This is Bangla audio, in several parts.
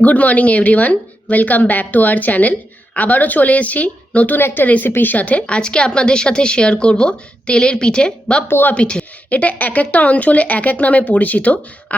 Good morning everyone welcome back to our channel আবারও চলে এসেছি নতুন একটা রেসিপির সাথে। আজকে আপনাদের সাথে শেয়ার করব তেলের পিঠে বা পোয়া পিঠে। এটা এক একটা অঞ্চলে এক এক নামে পরিচিত।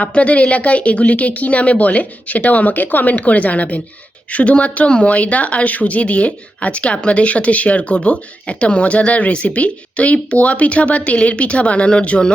আপনাদের এলাকায় এগুলিকে কি নামে বলে সেটাও আমাকে কমেন্ট করে জানাবেন। শুধুমাত্র ময়দা আর সুজি দিয়ে আজকে আপনাদের সাথে শেয়ার করব একটা মজাদার রেসিপি তো এই পোয়া পিঠা বা তেলের পিঠা বানানোর জন্য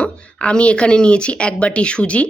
আমি এখানে নিয়েছি এক বাটি সুজি,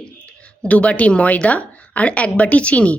দু বাটি ময়দা আর এক বাটি চিনি।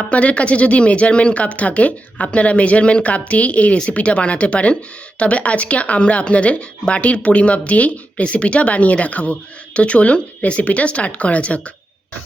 আপনাদের কাছে যদি মেজারমেন্ট কাপ থাকে, আপনারা মেজারমেন্ট কাপ দিয়েই এই রেসিপিটা বানাতে পারেন। তবে আজকে আমরা আপনাদের বাটির পরিমাপ দিয়েই রেসিপিটা বানিয়ে দেখাবো। তো চলুন রেসিপিটা স্টার্ট করা যাক।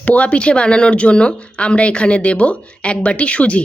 পোয়া পিঠে বানানোর জন্য আমরা এখানে দেব এক বাটি সুজি।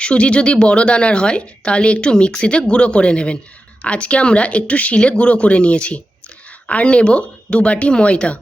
সুজি যদি বড় দানার হয়, তাহলে একটু মিক্সিতে গুঁড়ো করে নেবেন। আজকে আমরা একটু শিলে গুঁড়ো করে নিয়েছি। আর নেব দু বাটি ময়দা।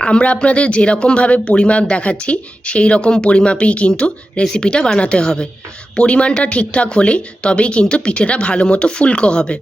আমরা আপনাদের যেরকমভাবে পরিমাপ দেখাচ্ছি, সেই রকম পরিমাপেই কিন্তু রেসিপিটা বানাতে হবে। পরিমাণটা ঠিকঠাক হলেই তবেই কিন্তু পিঠেটা ভালো মতো ফুলকো হবে।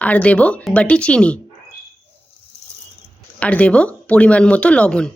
আর দেব এক বাটি চিনি। আর দেব পরিমাণ মতো লবণ।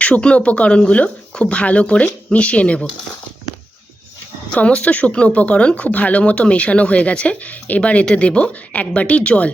শুকনো উপকরণগুলো খুব ভালো করে মিশিয়ে নেব। সমস্ত শুকনো উপকরণ খুব ভালো মতো মেশানো হয়ে গেছে। এবার এতে দেব এক বাটি জল।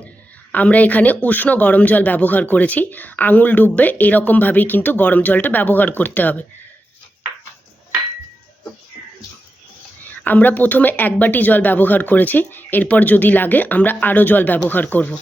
আমরা এখানে উষ্ণ গরম জল ব্যবহার করেছি আঙুল ডুববে এরকমভাবেই কিন্তু গরম জলটা ব্যবহার করতে হবে আমরা প্রথমে এক বাটি জল ব্যবহার করেছি, এরপর যদি লাগে আমরা আরও জল ব্যবহার করব।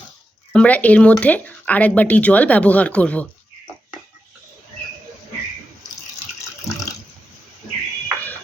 আমরা এর মধ্যে আর এক বাটি জল ব্যবহার করব।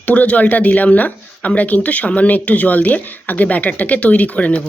পুরো জলটা দিলাম না, আমরা কিন্তু সামান্য একটু জল দিয়ে আগে ব্যাটারটাকে তৈরি করে নেব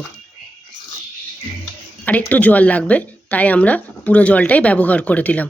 আর একটু জল লাগবে, তাই আমরা পুরো জলটাই ব্যবহার করে দিলাম।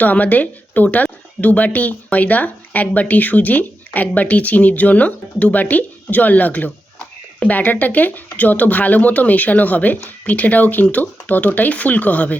তো আমাদের টোটাল দু বাটি ময়দা, এক বাটি সুজি, এক বাটি চিনির জন্য দু বাটি জল লাগল। ব্যাটারটাকে যত ভালো মতো মেশানো হবে, পিঠেটাও কিন্তু ততটাই ফুলকো হবে।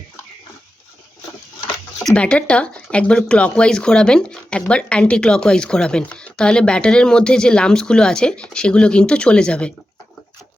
ব্যাটারটা একবার ক্লকওয়াইজ ঘোরাবেন, একবার অ্যান্টি ক্লকওয়াইজ ঘোরাবেন। তাহলে ব্যাটারের মধ্যে যে লাম্পসগুলো আছে, সেগুলো কিন্তু চলে যাবে।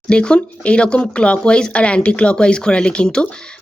দেখুন এই রকম ক্লকওয়াইজ আর অ্যান্টি ক্লকওয়াইজ ঘোরালে কিন্তু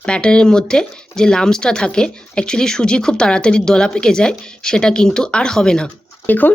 ব্যাটারের মধ্যে যে লামসটা থাকে অ্যাকচুয়ালি সুজি খুব তাড়াতাড়ি দলা পেকে যায়, সেটা কিন্তু আর হবে না। দেখুন,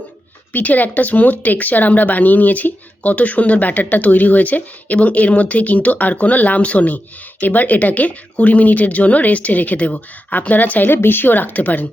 পিঠের একটা স্মুথ টেক্সচার আমরা বানিয়ে নিয়েছি, কত সুন্দর ব্যাটারটা তৈরি হয়েছে এবং এর মধ্যে কিন্তু আর কোনো লামসও নেই। এবার এটাকে কুড়ি মিনিটের জন্য রেস্টে রেখে দেবো। আপনারা চাইলে বেশিও রাখতে পারেন।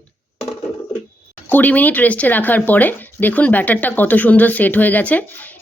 কুড়ি মিনিট রেস্টে রাখার পরে দেখুন ব্যাটারটা কত সুন্দর সেট হয়ে গেছে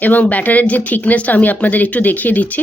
এবং ব্যাটারের যে থিকনেসটা আমি আপনাদের একটু দেখিয়ে দিচ্ছি।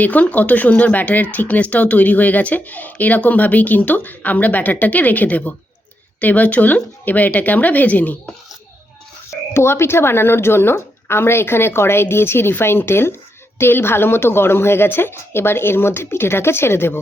দেখুন কত সুন্দর ব্যাটারের থিকনেসটাও তৈরি হয়ে গেছে। এরকমভাবেই কিন্তু আমরা ব্যাটারটাকে রেখে দেব। তো এবার চলুন, এবার এটাকে আমরা ভেজে নিই। পোয়া পিঠা বানানোর জন্য আমরা এখানে কড়াই দিয়েছি রিফাইন তেল। তেল ভালো মতো গরম হয়ে গেছে। এবার এর মধ্যে পিঠেটাকে ছেড়ে দেব।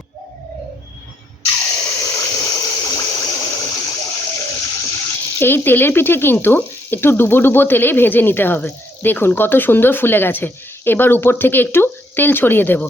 এই তেলের পিঠে কিন্তু একটু ডুবো ডুবো তেলেই ভেজে নিতে হবে। দেখুন, কত সুন্দর ফুলে গেছে। এবার উপর থেকে একটু তেল ছড়িয়ে দেব।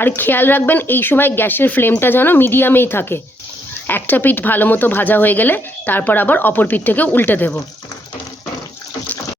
আর খেয়াল রাখবেন, এই সময় গ্যাসের ফ্লেমটা যেন মিডিয়ামেই থাকে। একটা পিঠ ভালো মতো ভাজা হয়ে গেলে তারপর আবার অপর পিঠ থেকে উল্টে দেব।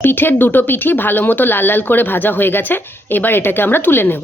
পিঠের দুটো পিঠই ভালো মতো লাল লাল করে ভাজা হয়ে গেছে, এবার এটাকে আমরা তুলে নেব।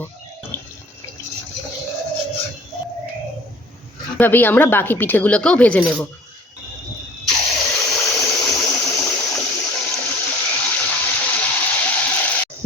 এভাবেই আমরা বাকি পিঠেগুলোকেও ভেজে নেব।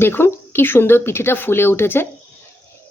দেখুন, কি সুন্দর পিঠেটা ফুলে উঠেছে।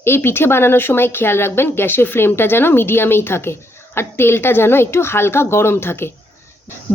এই পিঠে বানানোর সময় খেয়াল রাখবেন, গ্যাসের ফ্লেমটা যেন মিডিয়ামেই থাকে আর তেলটা যেন একটু হালকা গরম থাকে।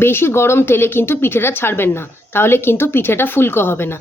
বেশি গরম তেলে কিন্তু পিঠেটা ছাড়বেন না, তাহলে কিন্তু পিঠেটা ফুলকো হবে না।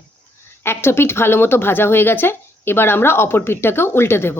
একটা পিঠ ভালো মতো ভাজা হয়ে গেছে, এবার আমরা অপর পিঠটাকেও উল্টে দেব।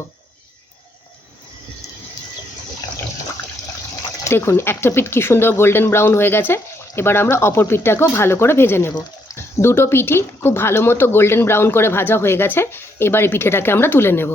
দেখুন, একটা পিঠ কি সুন্দর গোল্ডেন ব্রাউন হয়ে গেছে, এবার আমরা অপর পিঠটাকেও ভালো করে ভেজে নেব। দুটো পিঠি খুব ভালো মতো গোল্ডেন ব্রাউন করে ভাজা হয়ে গেছে। এবার এই পিঠেটাকে আমরা তুলে নেব।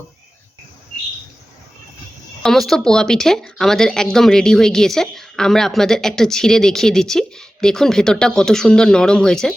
সমস্ত পোয়া পিঠে আমাদের একদম রেডি হয়ে গিয়েছে। আমরা আপনাদের একটা ছিঁড়ে দেখিয়ে দিচ্ছি। দেখুন ভেতরটা কত সুন্দর নরম হয়েছে।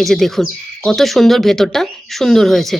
এই যে দেখুন, কত সুন্দর ভেতরটা সুন্দর হয়েছে।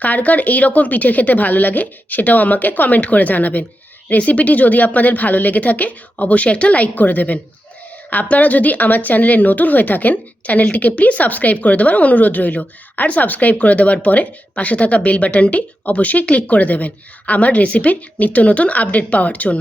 কার কার এই রকম পিঠে খেতে ভালো লাগে সেটাও আমাকে কমেন্ট করে জানাবেন। রেসিপিটি যদি আপনাদের ভালো লেগে থাকে, অবশ্যই একটা লাইক করে দেবেন। আপনারা যদি আমার চ্যানেলে নতুন হয়ে থাকেন, চ্যানেলটিকে প্লিজ সাবস্ক্রাইব করে দেওয়ার অনুরোধ রইল। আর সাবস্ক্রাইব করে দেওয়ার পরে পাশে থাকা বেল বাটনটি অবশ্যই ক্লিক করে দেবেন আমার রেসিপির নিত্য নতুন আপডেট পাওয়ার জন্য।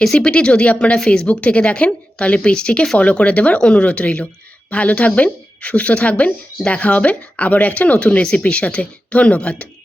রেসিপিটি যদি আপনারা ফেসবুক থেকে দেখেন, তাহলে পেজটিকে ফলো করে দেওয়ার অনুরোধ রইল। ভালো থাকবেন, সুস্থ থাকবেন, দেখা হবে আবার একটা নতুন রেসিপির সাথে। ধন্যবাদ।